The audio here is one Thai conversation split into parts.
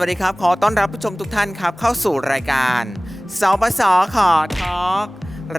วัสดีครับ ขอต้อนรับผู้ชมทุกท่านครับ เข้าสู่รายการสบสขอทอล์ก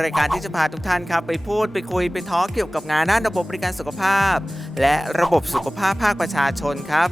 รายการที่จะพาทุกท่านครับ ไปพูดไปคุยไปทอล์กเกี่ยวกับงานด้านระบบบริการสุขภาพ และระบบสุขภาพภาคประชาชนครับ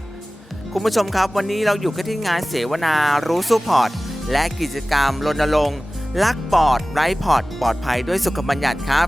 คุณผู้ชมครับวันนี้เราอยู่กันที่งานเสวนารู้สู้พอร์ตและกิจกรรมรณรงค์ลักปอดไร้พอร์ตปลอดภัยด้วยสุขบัญญัติครับ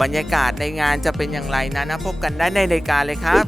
บรรยากาศในงานจะเป็นอย่างไรนั้นนะพบกันได้ในรายการเลยครับ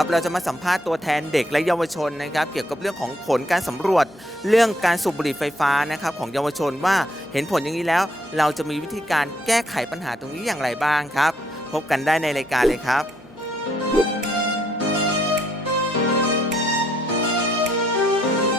ครับเราจะมาสัมภาษณ์ตัวแทนเด็กและเยาวชนนะครับ เกี่ยวกับเรื่องของผลการสำรวจ เรื่องการสูบบุหรี่ไฟฟ้านะครับของเยาวชนว่าเห็นผลอย่างนี้แล้ว เราจะมีวิธีการแก้ไขปัญหาตรงนี้อย่างไรบ้างครับ พบกันได้ในรายการเลยครับ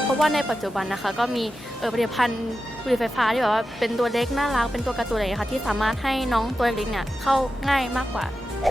เพราะว่าในปัจจุบันนะคะก็มีเออผลิตภัณฑ์บุหรี่ไฟฟ้าที่แบบว่าเป็นตัวเล็กน่ารักเป็นตัวการ์ตูนอะไรอย่างเงี้ยค่ะที่สามารถให้น้องตัวเล็กเนี่ยเข้าง่ายมากกว่า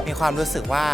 มีความรู้สึกว่า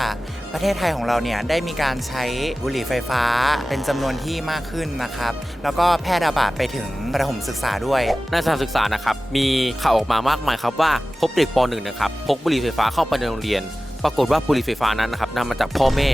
ประเทศไทยของเราเนี่ยได้มีการใช้บุหรี่ไฟฟ้าเป็นจำนวนที่มากขึ้นนะครับ แล้วก็แพร่ระบาดไปถึงประถมศึกษาด้วยในสถานศึกษานะครับมีข่าวออกมามากมายครับว่าพบเด็กป .1 นะครับพกบุหรี่ไฟฟ้าเข้าไปในโรงเรียน ปรากฏว่าบุหรี่ไฟฟ้านั้นนะครับนำมาจากพ่อแม่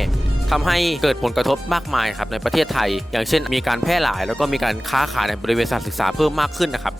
ทำให้เกิดผลกระทบมากมายครับในประเทศไทย อย่างเช่น มีการแพร่หลาย แล้วก็มีการค้าขายในบริเวณสถานศึกษาเพิ่มมากขึ้นนะครับ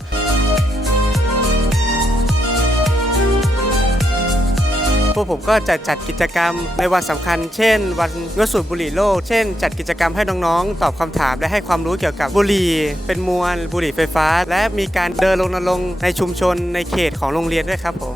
พวกผมก็จะจัดกิจกรรมในวันสำคัญ เช่น วันงดสูบบุหรี่โลก เช่น จัดกิจกรรมให้น้องๆ ตอบคำถามและให้ความรู้เกี่ยวกับบุหรี่ เป็นมวลบุหรี่ไฟฟ้า และมีการเดินรณรงค์ในชุมชนในเขตของโรงเรียนด้วยครับผม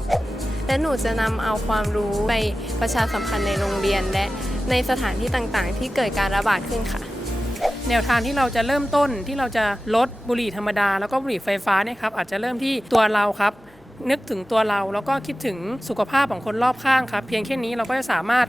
และหนูจะนำเอาความรู้ไปประชาสัมพันธ์ในโรงเรียน และในสถานที่ต่างๆ ที่เกิดการระบาดขึ้นค่ะ แนวทางที่เราจะเริ่มต้นที่เราจะลดบุหรี่ธรรมดา แล้วก็บุหรี่ไฟฟ้าเนี่ยครับอาจจะเริ่มที่ตัวเราครับ นึกถึงตัวเราแล้วก็คิดถึงสุขภาพของคนรอบข้างครับเพียงแค่นี้เราก็จะสามารถ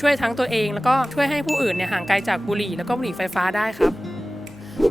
ช่วยทั้งตัวเอง แล้วก็ช่วยให้ผู้อื่นเนี่ยห่างไกลจากบุหรี่ แล้วก็บุหรี่ไฟฟ้าได้ครับ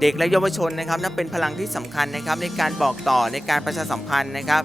เด็กและเยาวชนนะครับนั่นเป็นพลังที่สำคัญนะครับในการบอกต่อในการประชาสัมพันธ์นะครับ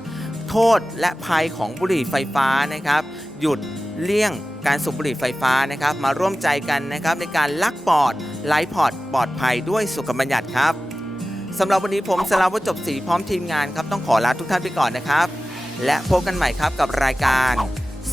โทษและภัยของบุหรี่ไฟฟ้านะครับ หยุดเลี่ยงการสูบบุหรี่ไฟฟ้านะครับ มาร่วมใจกันนะครับในการลักปอดไลฟ์พอร์ตปลอดภัยด้วยสุขบัญญัติครับ สำหรับวันนี้ผมสลาวจบสีพร้อมทีมงานครับต้องขอลาทุกท่านไปก่อนนะครับ และพบกันใหม่ครับกับรายการ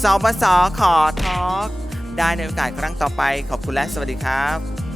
สบสขอทอล์กได้ในโอกาสครั้งต่อไปขอบคุณและสวัสดีครับ